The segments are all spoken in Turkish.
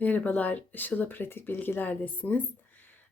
Merhabalar, Işıl'la Pratik Bilgiler'desiniz.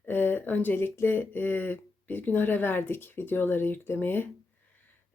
Ee, öncelikle e, bir gün ara verdik videoları yüklemeye.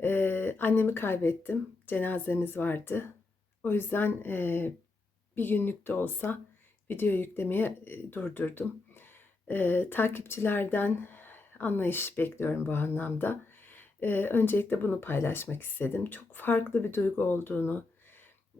Ee, annemi kaybettim, cenazemiz vardı. O yüzden e, bir günlük de olsa video yüklemeye e, durdurdum. Ee, takipçilerden anlayış bekliyorum bu anlamda. Ee, öncelikle bunu paylaşmak istedim. Çok farklı bir duygu olduğunu,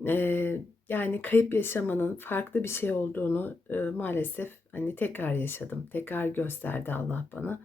e, yani kayıp yaşamanın farklı bir şey olduğunu e, maalesef hani tekrar yaşadım. Tekrar gösterdi Allah bana.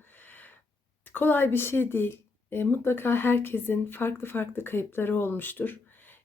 Kolay bir şey değil. E, mutlaka herkesin farklı farklı kayıpları olmuştur.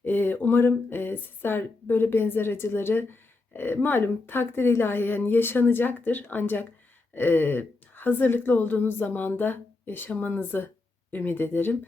E, umarım e, sizler böyle benzer acıları e, malum takdir ilahi yani yaşanacaktır. Ancak e, hazırlıklı olduğunuz zamanda yaşamanızı ümit ederim.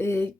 E,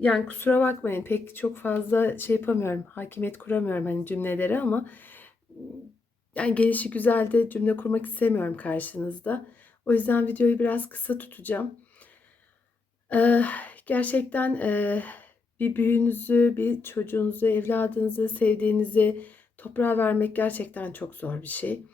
yani kusura bakmayın pek çok fazla şey yapamıyorum. Hakimiyet kuramıyorum hani cümleleri ama yani gelişi güzel de cümle kurmak istemiyorum karşınızda. O yüzden videoyu biraz kısa tutacağım. Ee, gerçekten e, bir büyüğünüzü, bir çocuğunuzu, evladınızı, sevdiğinizi toprağa vermek gerçekten çok zor bir şey.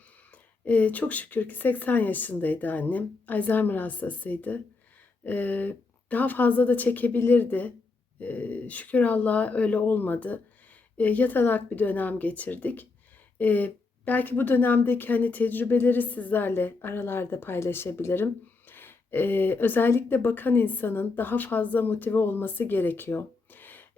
Ee, çok şükür ki 80 yaşındaydı annem. Alzheimer hastasıydı. Ee, daha fazla da çekebilirdi. Şükür Allah'a öyle olmadı. Ee, yatalak bir dönem geçirdik. Ee, belki bu dönemdeki hani tecrübeleri sizlerle aralarda paylaşabilirim. Ee, özellikle bakan insanın daha fazla motive olması gerekiyor.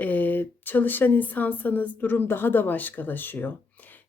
Ee, çalışan insansanız durum daha da başkalaşıyor.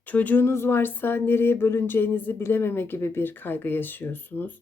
Çocuğunuz varsa nereye bölüneceğinizi bilememe gibi bir kaygı yaşıyorsunuz.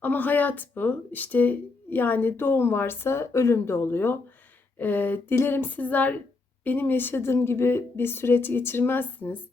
Ama hayat bu. İşte yani doğum varsa ölüm de oluyor. Ee, dilerim sizler benim yaşadığım gibi bir süreç geçirmezsiniz.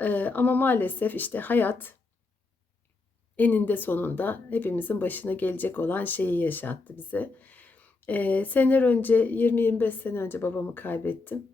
Ee, ama maalesef işte hayat eninde sonunda hepimizin başına gelecek olan şeyi yaşattı bize. Ee, seneler önce 20-25 sene önce babamı kaybettim.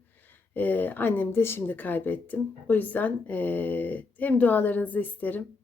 Ee, annemi de şimdi kaybettim. O yüzden e, hem dualarınızı isterim,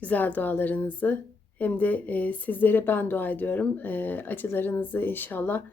güzel dualarınızı hem de e, sizlere ben dua ediyorum. E, acılarınızı inşallah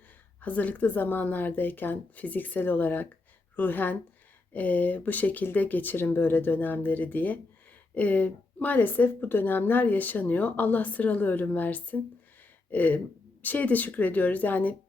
hazırlıklı zamanlardayken fiziksel olarak, ruhen e, bu şekilde geçirin böyle dönemleri diye. E, maalesef bu dönemler yaşanıyor. Allah sıralı ölüm versin. E, şey de şükrediyoruz yani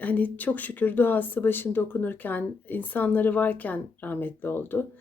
hani çok şükür duası başında okunurken insanları varken rahmetli oldu.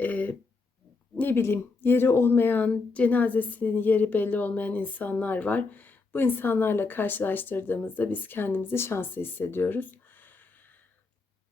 E, ne bileyim yeri olmayan, cenazesinin yeri belli olmayan insanlar var. Bu insanlarla karşılaştırdığımızda biz kendimizi şanslı hissediyoruz.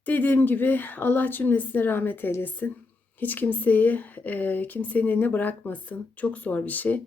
Dediğim gibi Allah cümlesine rahmet eylesin. Hiç kimseyi e, kimsenin eline bırakmasın. Çok zor bir şey.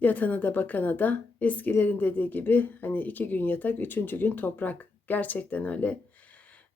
Yatana da bakana da eskilerin dediği gibi hani iki gün yatak, üçüncü gün toprak. Gerçekten öyle.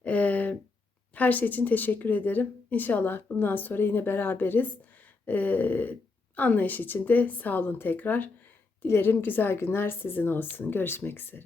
E, her şey için teşekkür ederim. İnşallah bundan sonra yine beraberiz. E, anlayış için de sağ olun tekrar. Dilerim güzel günler sizin olsun. Görüşmek üzere.